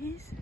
please?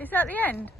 Is that the end?